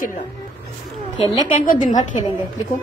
चिल्लाओ। खेलने कहेंगे तो दिन भर खेलेंगे देखो। हो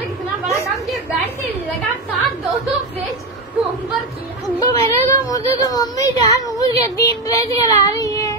कितना बड़ा काम किया? बैठ से लगा साथ दो दो पेज होमवर्क किया। तो मेरे तो मुझे तो मम्मी जान मुझे तीन पेज करा रही है।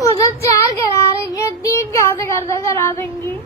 मुझे चार करा रही है तीन कहाँ से करते करा देंगी।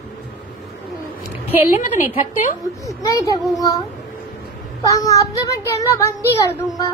खेलने में तो नहीं थकते हो? नहीं थकूँगा। पर आपसे मैं खेलना बंद ही कर दूँगा।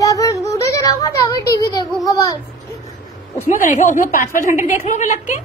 या फिर स्कूटर चलाऊँगा या फिर टीवी देखूँगा बस। उसमें तो नहीं थे उसमें पाँच पाँच घंटे देख लो मैं लग के।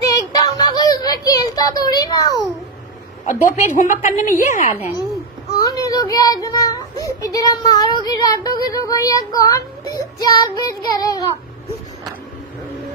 देखता हूँ ना कोई उसमें खेलता थोड़ी ना हूँ। और दो पेज होमवर्क करने में ये हाल है। तो क्या इतना? इतना मारोगी डांटोगी तो भैया कौन चार पेज करेगा?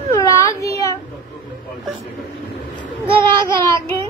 रुला दिया। करा करा के।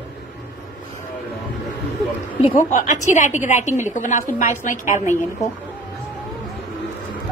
लिखो और अच्छी राइटिंग राइटिंग में लिखो वरना उसमें मार्क्स में खैर नहीं है लिखो।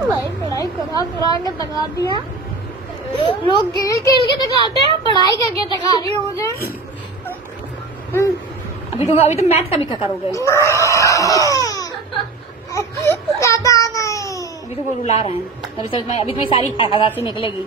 भाई पढ़ाई करा करा के तका दिया। लोग खेल खेल के तकाते हैं पढ़ाई करके तका रही हूँ मुझे। अभी तो अभी तो मैथ का भी करोगे अभी तो वो रुला रहे हैं। अभी तो इसमें अभी तुम्हें सारी हजासी निकलेगी।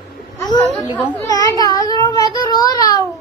लिखो मैं हूँ मैं तो रो रहा हूँ।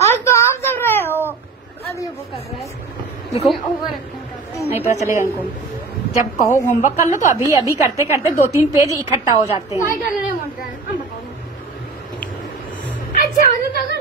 और तो आप चल रहे हो। अब ये वो कर रहा है। लिखो ओवर नहीं पता चलेगा इनको। जब कहो होमवर्क कर लो तो अभी अभी करते करते दो तीन पेज इकट्ठा हो जाते हैं। अच्छा नहीं चलेगा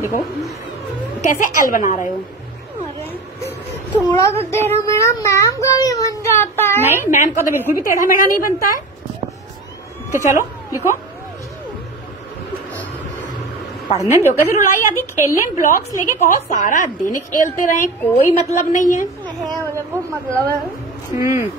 देखो कैसे एल बना रहे हो? थोड़ा तो तेरा मेरा मैम का भी बन जाता है। नहीं मैम का तो बिल्कुल भी टेढ़ा मेढ़ा नहीं बनता है। तो चलो लिखो। पढ़ने में कैसे रुलाई आती खेलने में ब्लॉक्स लेके कहो सारा दिन खेलते रहे कोई मतलब नहीं है। है मुझे बहुत मतलब है। हम्म।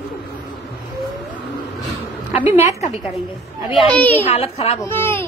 अभी मैथ का भी करेंगे। अभी आज इनकी हालत खराब होगी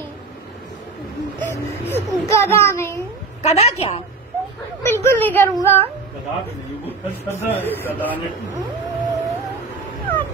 गधा नहीं। कदा क्या? बिल्कुल नहीं करूँगा।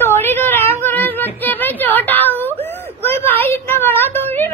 थोड़ी तो रहम करो इस बच्चे पे छोटा हूँ।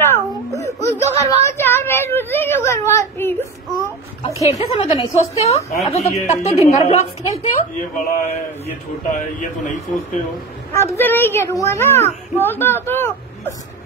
हूँ। उसको करवाओ चार पेज मुझसे क्यों करवाती हूँ? खेलते समय तो नहीं सोचते हो? अब तो ये- तब तो दिन भर बड़ा- ब्लॉक्स खेलते हो? ये बड़ा है ये छोटा है ये तो नहीं सोचते हो। अब से नहीं करूँगा ना। बोलता तो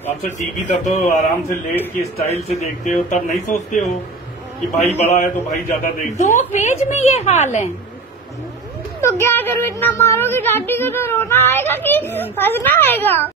आपसे टीवी तब तो आराम से लेट के स्टाइल से देखते हो तब नहीं सोचते हो कि भाई बड़ा है तो भाई ज़्यादा देखते दो पेज में ये हाल है। तो क्या करूँ इतना मारोगी डांटी को तो रोना आएगा कि हंसना आएगा?